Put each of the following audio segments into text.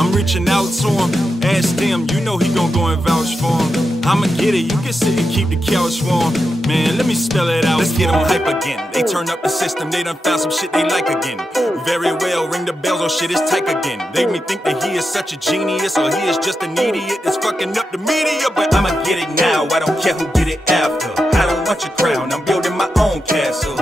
I'm reaching out to him. Ask them, you know he gon' go and vouch for him. I'ma get it, you can sit and keep the couch warm. Man, let me spell it out. Let's get them hype again. They turn up the system, they done found some shit they like again. Very well, ring the bells, oh shit, it's tight again. They me think that he is such a genius, or he is just an idiot that's fucking up the media. But I'ma get it now, I don't care who get it after. I don't want your crown, I'm building my own castle.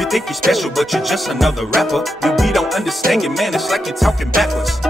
You think you're special, but you're just another rapper. And we don't understand you, man, it's like you're talking backwards.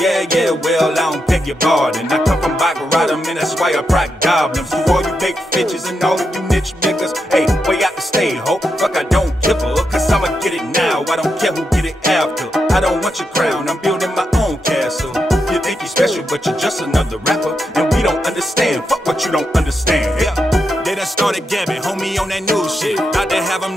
Yeah, yeah, well, I don't beg your pardon. I come from Baccarat, man, that's why I proc goblins. To all you big bitches and all of you niche niggas. Hey, way out to stay, ho. Fuck, I don't give a cause I'ma get it now. I don't care who get it after. I don't want your crown, I'm building my own castle. You think you're special, but you're just another rapper. And we don't understand, fuck what you don't understand. Yeah. They done started gabbing, homie on that new shit. About to have them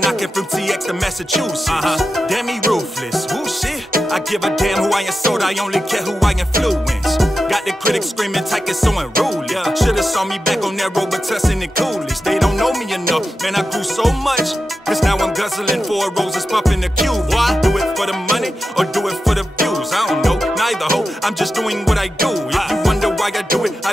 knocking from TX to Massachusetts. Uh huh. Damn me ruthless. Who shit? I give a damn who I insult, I only care who I influence. Got the critics screaming tight, it's so unruly. Yeah. Should've saw me back on that road, but Tussin and Coolish. They don't know me enough, man, I grew so much. Cause now I'm guzzling four roses, puffing the cube. Why? Do it for the money or do it for the views? I don't know, neither ho. I'm just doing what I do. If you wonder why I do it, I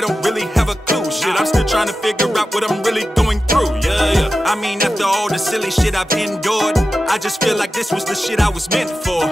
don't really have a clue. Shit, I'm still trying to figure out what I'm really yeah. I mean, after all the silly shit I've endured, I just feel like this was the shit I was meant for.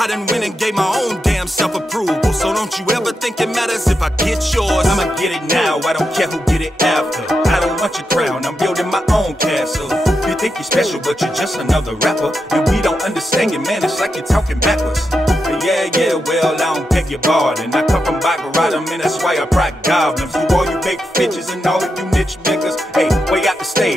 I done went and gave my own damn self approval. So don't you ever think it matters if I get yours. I'ma get it now, I don't care who get it after. I don't want your crown, I'm building my own castle. You think you're special, but you're just another rapper. And we don't understand you, man, it's like you're talking backwards. Yeah, yeah, well, I don't beg your pardon. I come from Baccarat, man, that's why I proc goblins. To all you big bitches and all of you niche niggas. Hey, way out to stay,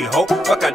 ho.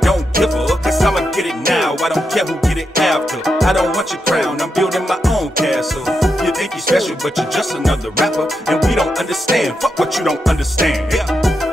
Don't give a cause I'ma get it now. I don't care who get it after. I don't want your crown, I'm building my own castle. You think you're special, but you're just another rapper. And we don't understand, fuck what you don't understand. Yeah.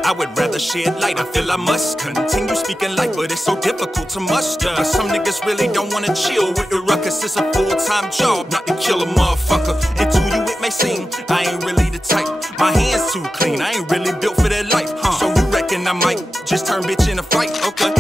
I would rather shed light, I feel I must continue speaking life, but it's so difficult to muster. Some niggas really don't wanna chill with the ruckus. It's a full time job, not to kill a motherfucker. And to you, it may seem I ain't really the type. My hands too clean, I ain't really built for that life. Huh. So you reckon I might just turn bitch in a fight? Okay,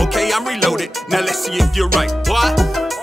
okay, Now let's see if you're right. Why?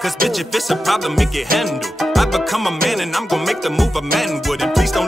Cause bitch, if it's a problem, make it get handled. I become a man and I'm gonna make the move a man would. And please don't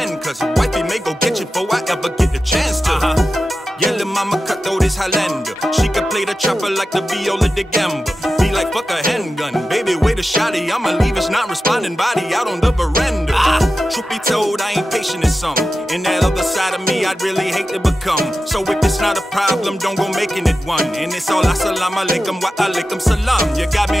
through this Highlander. She could play the chopper like the viola da gamba. Be like fuck a handgun, baby, wait a shotty. I'ma leave it's not responding body out on the veranda. Ah, truth be told, I ain't patient as some. And that other side of me, I'd really hate to become. So if it's not a problem, don't go making it one. And it's all salam alaikum wa alaikum salam. You got me?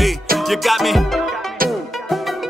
Hey, you got me?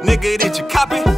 Nigga, did you copy?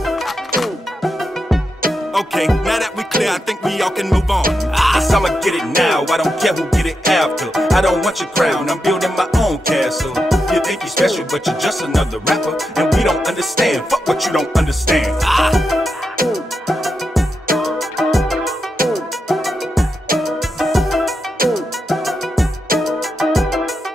Okay, now that we clear, I think we all can move on. I'ma get it now, I don't care who get it after. I don't want your crown, I'm building my own castle. You think you're special, but you're just another rapper. And we don't understand, fuck what you don't understand. Ah.